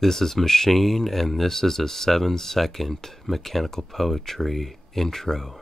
This is Machine, and this is a seven second mechanical poetry intro.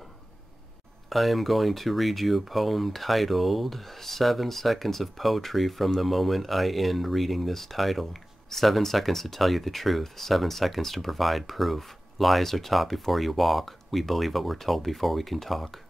I am going to read you a poem titled Seven Seconds of Poetry from the moment I end reading this title. Seven seconds to tell you the truth, seven seconds to provide proof. Lies are taught before you walk. We believe what we're told before we can talk.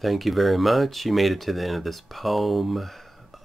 Thank you very much. You made it to the end of this poem.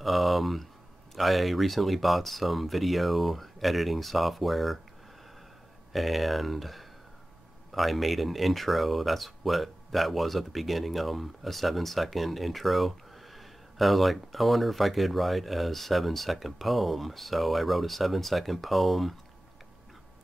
Um, I recently bought some video editing software and I made an intro. That's what that was at the beginning, um, a seven second intro. And I was like, I wonder if I could write a seven second poem. So I wrote a seven second poem.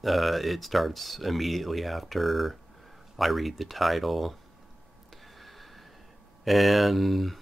Uh, it starts immediately after I read the title. And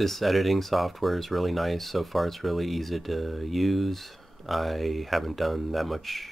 this editing software is really nice. So far it's really easy to use. I haven't done that much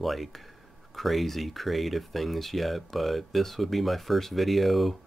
like crazy creative things yet, but this would be my first video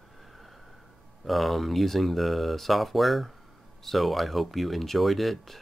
um, using the software. So I hope you enjoyed it.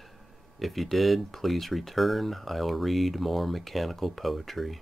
If you did, please return. I'll read more mechanical poetry.